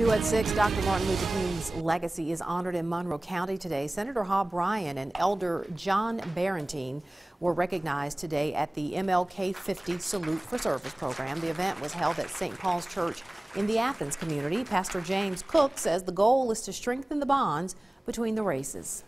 New at 6, Dr. Martin Luther King's legacy is honored in Monroe County today. Senator Hob Bryan and Elder John Barentine were recognized today at the MLK 50 Salute for Service program. The event was held at St. Paul's Church in the Athens community. Pastor James Cook says the goal is to strengthen the bonds between the races.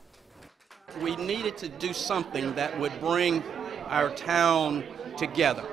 We needed to do something that would bring our town together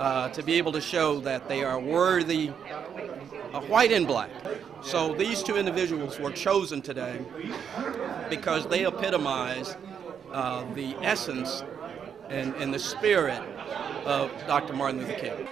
uh, to be able to show that they are worthy uh, white and black. So these two individuals were chosen today because they epitomize uh, the essence and, and the spirit of Dr. Martin Luther King.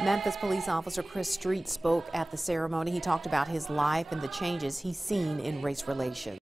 Memphis police officer Chris Street spoke at the ceremony. He talked about his life and the changes he's seen in race relations.